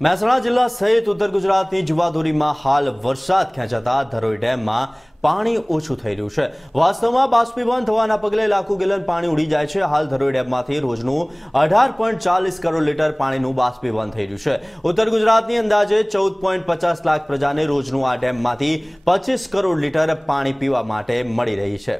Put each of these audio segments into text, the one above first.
મહેસાણા જિલ્લા સહિત ઉત્તર ગુજરાતની જીવાદોરીમાં હાલ વરસાદ ખેંચાતા ધરોઈ ડેમમાં પાણી ઓછું થઈ રહ્યું છે. વાસ્તવમાં બાષ્પીભવન થવાના પગલે લાખો ગેલન પાણી ઉડી જાય છે. હાલ ધરોઈ ડેમમાંથી રોજનું અઢાર પોઈન્ટ ચાલીસ કરોડ લીટર પાણીનું બાષ્પીભવન થઈ રહ્યું છે. ઉત્તર ગુજરાતની અંદાજે ચૌદ પોઈન્ટ પચાસ લાખ પ્રજાને રોજનું આ ડેમમાંથી પચીસ કરોડ લીટર પાણી પીવા માટે મળી રહી છે.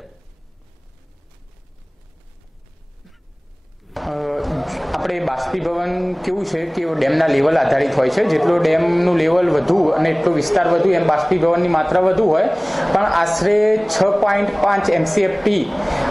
આપણે બાષ્પીભવન કેવું છે કે ડેમના લેવલ આધારિત હોય છે. જેટલો ડેમનું લેવલ વધુ અને એટલો વિસ્તાર વધુ, એમ બાષ્પીભવનની માત્રા વધુ હોય. પણ આશરે છ પોઈન્ટ પાંચ એમસીએફટી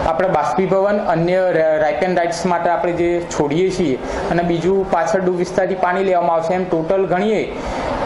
આપણે બાષ્પીભવન અન્ય રાઇટ એન્ડ રાઇટ્સ માટે આપણે જે છોડીએ છીએ અને બીજું પાછળ ડૂબ વિસ્તારથી પાણી લેવામાં આવશે એમ ટોટલ ગણીએ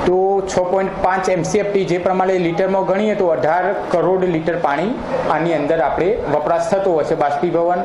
તો છ પોઈન્ટ પાંચ એમસીએફટી જે પ્રમાણે લીટરમાં ગણીએ તો અઢાર કરોડ લીટર પાણી આની અંદર આપણે વપરાશ થતો હોય છે. બાષ્પીભવન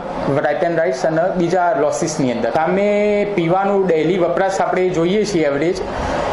રાઇટ એન્ડ રાઇટ્સ અને બીજા લોસીસની અંદર. સામે પીવાનું ડેલી વપરાશ આપણે જોઈએ છીએ એવરેજ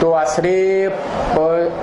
તો આશરે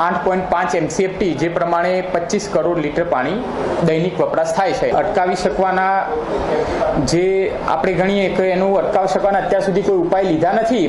આઠ પોઈન્ટ પાંચ એમસીએફટી જે પ્રમાણે પચીસ કરોડ લીટર પાણી દૈનિક વપરાશ થાય છે. અટકાવી શકવાના જે આપણે ગણીએ કે એનું અટકાવી શકવાના અત્યાર સુધી કોઈ ઉપાય લીધા નથી.